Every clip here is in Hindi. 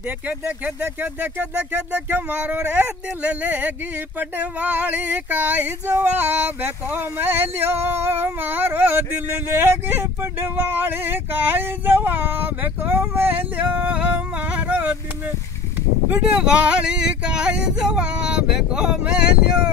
देखे देखे देखे देखे देखे देखे मारो रे दिल लेगी पटवाली काई जवाब को मैं लियो। मारो दिल लेगी पटवाली काई जवाब को मैं लियो। मारो दिल पटवाली काई जवाब को मैं लियो।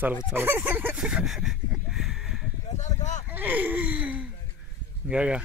चल चल। गा गा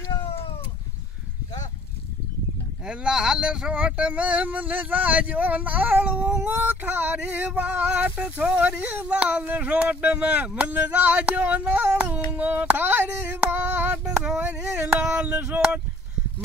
लाल सोट में जाजो नालूंगो थारी बाट छोरी लाल सोट में मिल जाजो नालूंगो थारी बाट छोरी लाल सोट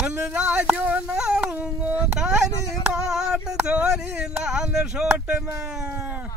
मिल जाजो नालूंगो थारी बाट छोरी लाल सोट में।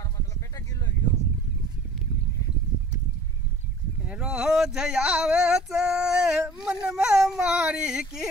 रोज आवे मन में मारी की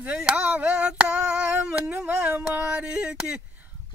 आवे जिद मन में मारी की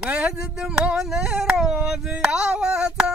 वह जिद मन रोज आवे छे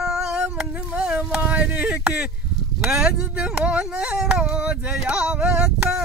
मन में मारी की वह जिद मन रोज आवे छे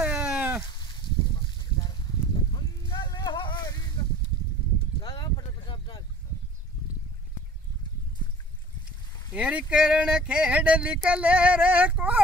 एरी करण खेड निकले रे कोडे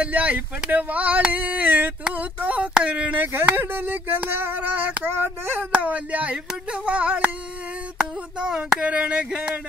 डोलियाई पडवाली तू तो करण खेड निकले रे कोडे डोलियाई पडवाली तू तो करण खेड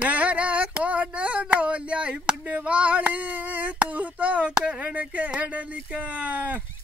लेरे कोड डोलियाई पडवाली तू तो करण खेड निकल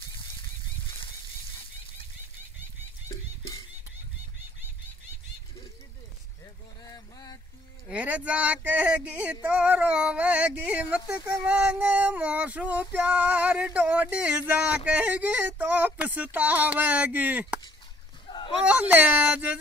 अरे जाकेगी तो रोवेगी मत कमांगे मोसू प्यार डोडी जाकेगी तो पछतावेगी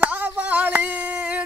जावाली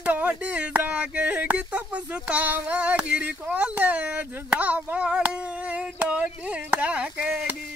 डोडी जाकेगी तो पछतावेगी कॉलेज जावाली डोडी जाकेगी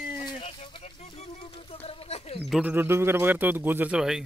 डुडू डुडू वगैरह वगैरह तो गुजर से भाई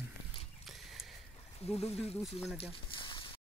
डूडू दूसरी बना क्या